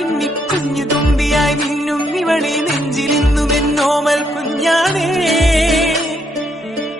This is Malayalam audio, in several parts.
മിന്നാമിന്നി കുഞ്ഞു തുമ്പിയായി മിന്നും ഇവളി നെഞ്ചിലിന്നും എന്നോമൽ കുഞ്ഞാണേ.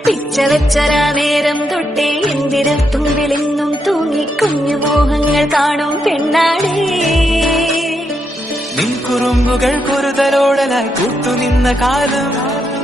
പിച്ച വെച്ചരാ നേരം തൊട്ടേ എന്തിരത്തും വിളിന്നും തൂങ്ങി കുഞ്ഞു മോഹങ്ങൾ കാണും പെണ്ണാടേ നിൻ കുറുമ്പുകൾ കൂട്ടു കൂട്ടുനിന്ന കാലം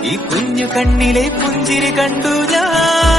ഈ കുഞ്ഞു കണ്ണിലെ പുഞ്ചിരി കണ്ടു ഞാൻ.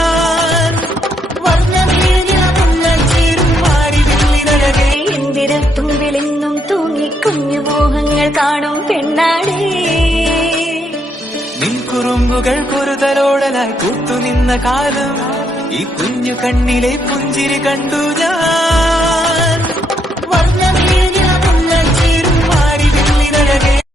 കുഞ്ഞു മോഹങ്ങൾ കാണും കുറുമ്പുകൾ കുറുതലോടലായി കൂത്തുനിന്ന കാലം ഈ കുഞ്ഞു കണ്ണിലെ പുഞ്ചിരി കണ്ടു ഞാൻ.